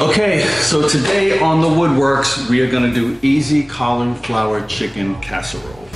Okay, so today on the Woodworks, we are gonna do easy cauliflower chicken casserole.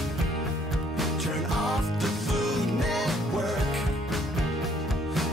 Turn off the Food Network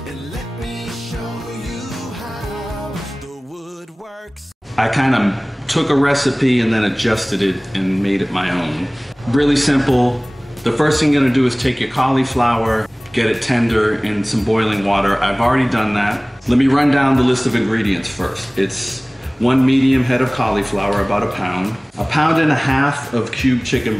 and let me show you how the wood works. I kind of took a recipe and then adjusted it and made it my own. Really simple. The first thing you're gonna do is take your cauliflower, get it tender in some boiling water. I've already done that. Let me run down the list of ingredients first. It's one medium head of cauliflower, about a pound, a pound and a half of cubed chicken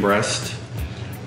breast,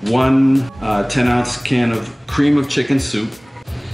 one uh, 10 ounce can of cream of chicken soup,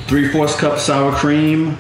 three fourths cup sour cream,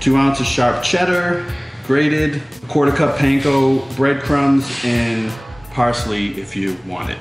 two ounces sharp cheddar, grated, a quarter cup panko breadcrumbs, and parsley if you want it.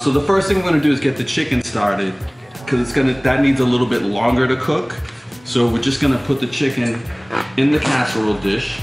So the first thing we're gonna do is get the chicken started because it's gonna that needs a little bit longer to cook. So we're just gonna put the chicken in the casserole dish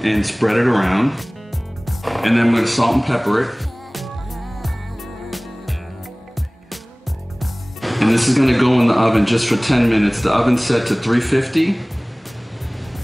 and spread it around. And then we're gonna salt and pepper it. And this is gonna go in the oven just for 10 minutes. The oven's set to 350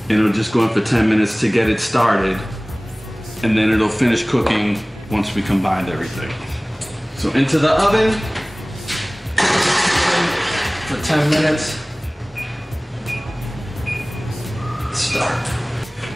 and it'll just go in for 10 minutes to get it started. And then it'll finish cooking once we combined everything. So into the oven for 10 minutes.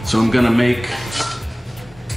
So I'm gonna make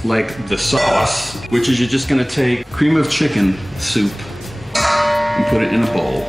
like the sauce, which is you're just gonna take cream of chicken soup and put it in a bowl.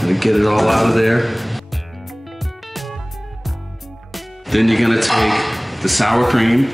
Gonna get it all out of there. Then you're gonna take the sour cream,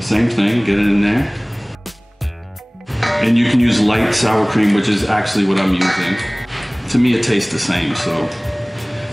same thing, get it in there. And you can use light sour cream, which is actually what I'm using. To me, it tastes the same, so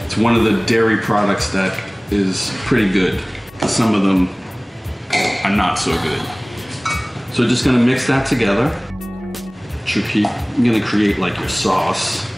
it's one of the dairy products that is pretty good. Some of them are not so good. So just gonna mix that together. You're gonna create like your sauce.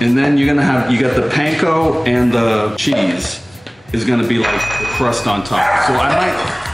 And then you're gonna have, you got the panko and the cheese is gonna be like the crust on top. So I might,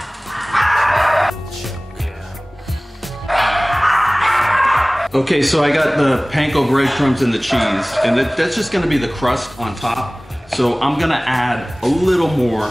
Okay, so I got the panko breadcrumbs and the cheese, and that, that's just gonna be the crust on top. So I'm gonna add a little more,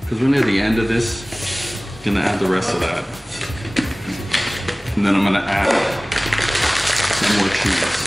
because we're near the end of this. Gonna add the rest of that. And then I'm gonna add some more cheese.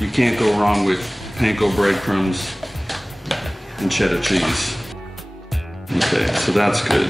You can't go wrong with panko breadcrumbs and cheddar cheese. Okay, so that's good.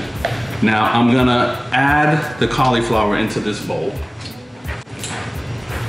Now I'm gonna add the cauliflower into this bowl.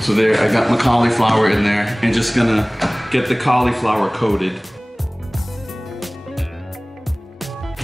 So there, I got my cauliflower in there and just gonna get the cauliflower coated.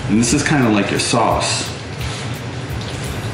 And this is kind of like your sauce.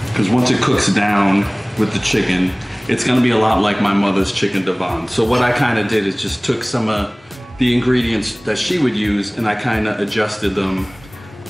Because once it cooks down with the chicken, it's gonna be a lot like my mother's chicken divan. So what I kind of did is just took some of the ingredients that she would use and I kind of adjusted them.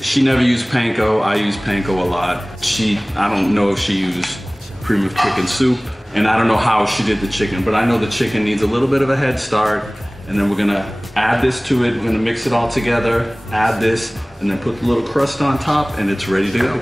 She never used panko, I use panko a lot. She, I don't know if she used cream of chicken soup and I don't know how she did the chicken, but I know the chicken needs a little bit of a head start and then we're gonna add this to it. We're gonna mix it all together, add this, and then put the little crust on top and it's ready to go.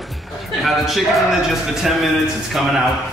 Have the chicken in there just for 10 minutes, it's coming out.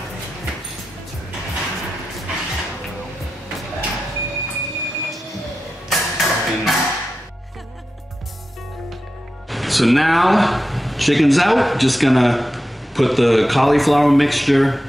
So now, chicken's out. Just gonna put the cauliflower mixture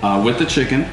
uh, with the chicken.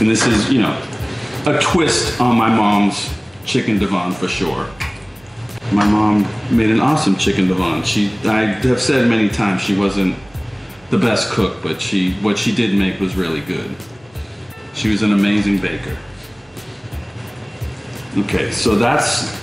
And this is, you know, a twist on my mom's chicken divan for sure. My mom made an awesome chicken divan. She, I have said many times she wasn't the best cook, but she, what she did make was really good. She was an amazing baker. Okay, so that's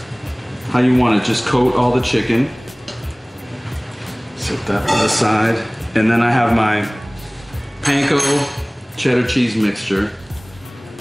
how you want to just coat all the chicken. Set that to the side. And then I have my panko cheddar cheese mixture.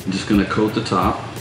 I'm just gonna coat the top.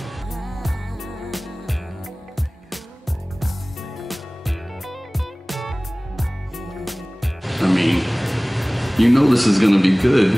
This is gonna be good.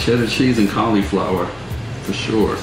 cheddar cheese and cauliflower, for sure.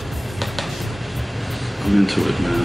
I'm into it, man.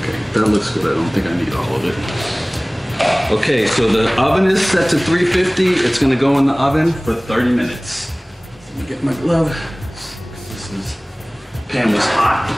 Okay, that looks good. I don't think I need all of it. Okay, so the oven is set to 350. It's gonna go in the oven for 30 minutes. Let me get my glove. This is, pan was hot.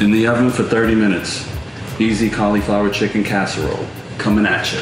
In the oven for 30 minutes. Easy cauliflower chicken casserole coming at you.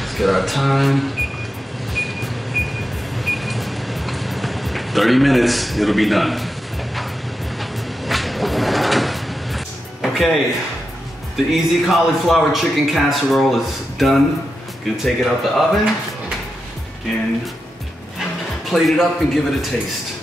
Let's get our time. 30 minutes, it'll be done. Okay, the easy cauliflower chicken casserole is done. Gonna take it out the oven and plate it up and give it a taste.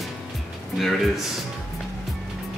There it is.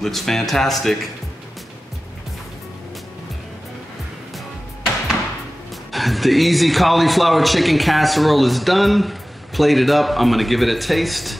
Looks fantastic. The easy cauliflower chicken casserole is done. Plated it up, I'm gonna give it a taste.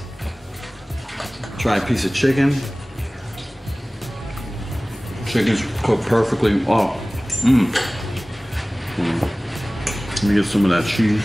Try a piece of chicken. Chicken's cooked perfectly. Oh, mmm. Mm. Let me get some of that cheese.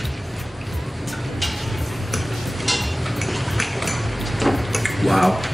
Wow.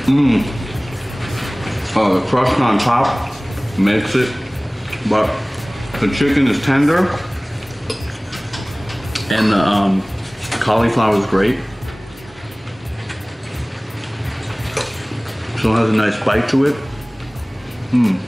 Uh, mmm. The crust on top makes it, but the chicken is tender and the um, cauliflower is great. Still has a nice bite to it. Mmm.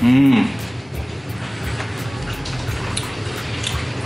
Mmm.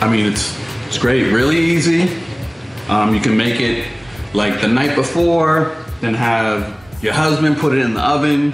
I mean, it's it's great, really easy. Um, you can make it like the night before, then have your husband put it in the oven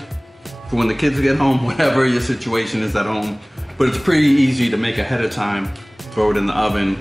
for when the kids get home, whatever your situation is at home. But it's pretty easy to make ahead of time. Throw it in the oven,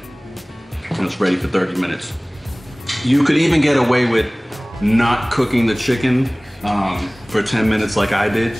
and it's ready for 30 minutes. You could even get away with not cooking the chicken um, for 10 minutes like I did.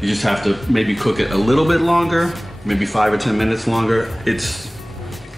You just have to maybe cook it a little bit longer, maybe five or 10 minutes longer. It's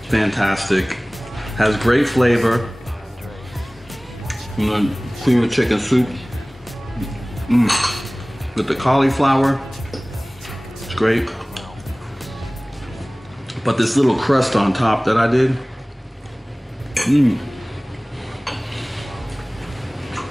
fantastic. Has great flavor. I'm gonna chicken soup. Mm. With the cauliflower, it's great. But this little crust on top that I did, mmm.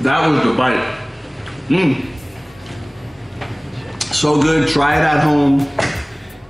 That was the bite. Mmm. So good, try it at home.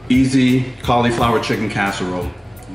Easy cauliflower chicken casserole.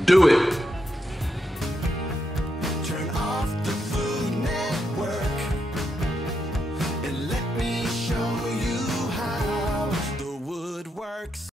Do it.